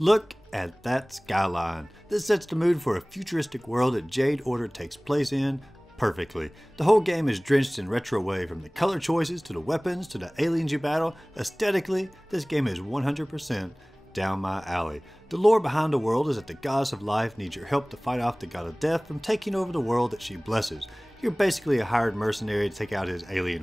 Look at that skyline. This sets the mood for a futuristic world that Jade Order takes place in perfectly. The whole game is drenched in retro wave from the color choices to the weapons to the aliens you battle. Aesthetically, this game is 100% down my alley. The lore behind the world is that the goddess of life needs your help to fight off the god of death from taking over the world that she blesses. You're basically a hired mercenary to take out his alien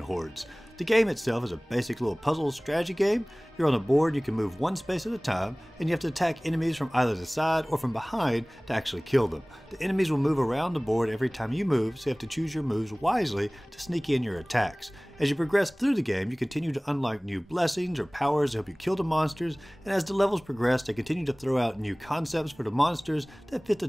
hordes. The game itself is a basic little puzzle strategy game. You're on a board, you can move one space at a time, and you have to attack enemies from either the side or from behind to actually kill them. The enemies will move around the board every time you move, so you have to choose your moves wisely to sneak in your attacks. As you progress through the game, you continue to unlock new blessings or powers to help you kill the monsters, and as the levels progress, they continue to throw out new concepts for the monsters that fit the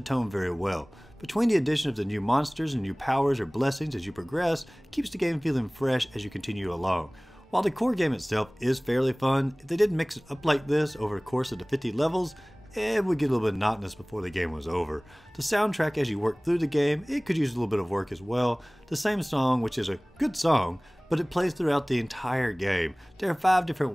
tone very well. Between the addition of the new monsters and new powers or blessings as you progress, keeps the game feeling fresh as you continue along. While the core game itself is fairly fun, if they didn't mix it up like this over the course of the 50 levels, it would get a little bit monotonous before the game was over. The soundtrack as you work through the game, it could use a little bit of work as well. The same song, which is a good song, but it plays throughout the entire game. There are five different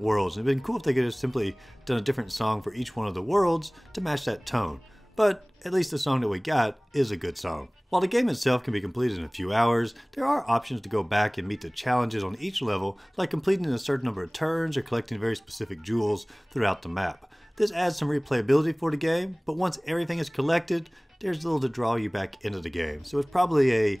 worlds, and it'd been cool if they could have simply done a different song for each one of the worlds to match that tone. But at least the song that we got is a good song. While the game itself can be completed in a few hours, there are options to go back and meet the challenges on each level, like completing a certain number of turns or collecting very specific jewels throughout the map. This adds some replayability for the game, but once everything is collected, there's little to draw you back into the game. So it's probably a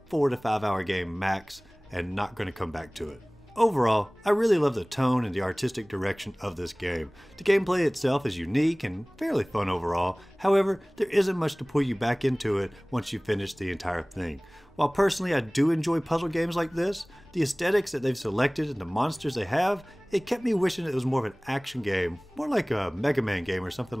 4 to 5 hour game max and not going to come back to it. Overall, I really love the tone and the artistic direction of this game. The gameplay itself is unique and fairly fun overall, however, there isn't much to pull you back into it once you finish the entire thing. While personally I do enjoy puzzle games like this, the aesthetics that they've selected and the monsters they have, it kept me wishing it was more of an action game, more like a Mega Man game or something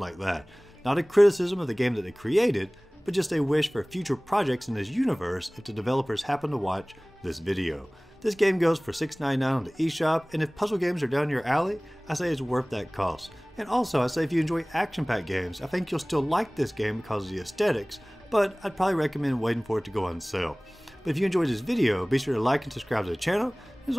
like that. Not a criticism of the game that they created, but just a wish for future projects in this universe if the developers happen to watch this video. This game goes for $6.99 on the eShop, and if puzzle games are down your alley, I say it's worth that cost. And also, I say if you enjoy action-packed games, I think you'll still like this game because of the aesthetics, but I'd probably recommend waiting for it to go on sale. But if you enjoyed this video, be sure to like and subscribe to the channel. As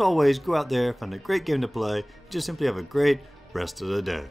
always, go out there, find a great game to play, and just simply have a great rest of the day.